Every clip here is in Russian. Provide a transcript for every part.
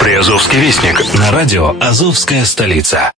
Приазовский вестник на радио «Азовская столица».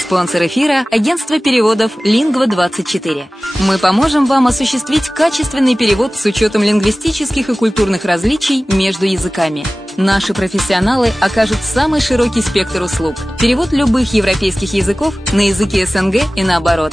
Спонсор эфира – агентство переводов «Лингва-24». Мы поможем вам осуществить качественный перевод с учетом лингвистических и культурных различий между языками. Наши профессионалы окажут самый широкий спектр услуг. Перевод любых европейских языков на языки СНГ и наоборот.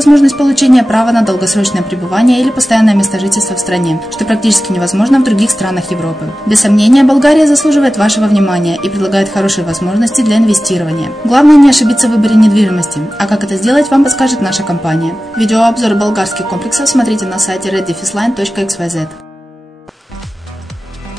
возможность получения права на долгосрочное пребывание или постоянное место жительства в стране, что практически невозможно в других странах Европы. Без сомнения, Болгария заслуживает вашего внимания и предлагает хорошие возможности для инвестирования. Главное не ошибиться в выборе недвижимости, а как это сделать, вам подскажет наша компания. Видеообзор болгарских комплексов смотрите на сайте reddefisline.xyz.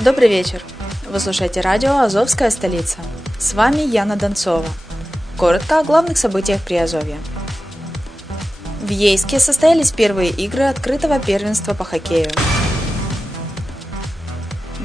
Добрый вечер! Вы слушаете радио «Азовская столица». С вами Яна Донцова. Коротко о главных событиях Приазовья. В Ейске состоялись первые игры открытого первенства по хоккею.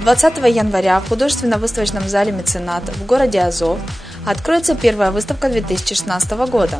20 января в художественно-выставочном зале «Меценат» в городе Азов откроется первая выставка 2016 года,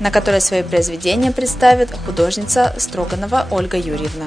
на которой свои произведения представит художница Строганова Ольга Юрьевна.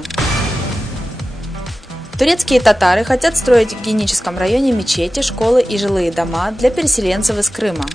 Турецкие татары хотят строить в геническом районе мечети, школы и жилые дома для переселенцев из Крыма.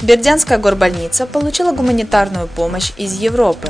Бердянская горбольница получила гуманитарную помощь из Европы.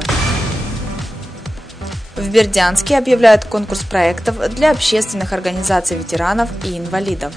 В Бердянске объявляют конкурс проектов для общественных организаций ветеранов и инвалидов.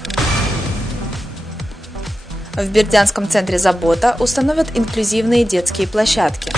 В Бердянском центре «Забота» установят инклюзивные детские площадки.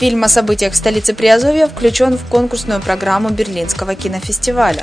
Фильм о событиях в столице Приазовья включен в конкурсную программу Берлинского кинофестиваля.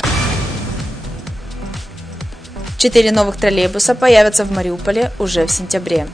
Четыре новых троллейбуса появятся в Мариуполе уже в сентябре.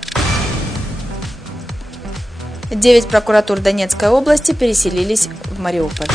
Девять прокуратур Донецкой области переселились в Мариуполь.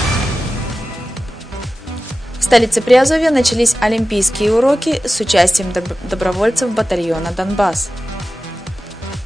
В столице Приазовья начались олимпийские уроки с участием добровольцев батальона «Донбасс».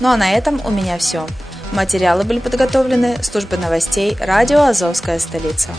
Ну а на этом у меня все. Материалы были подготовлены службой новостей радио «Азовская столица».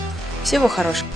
Всего хорошего.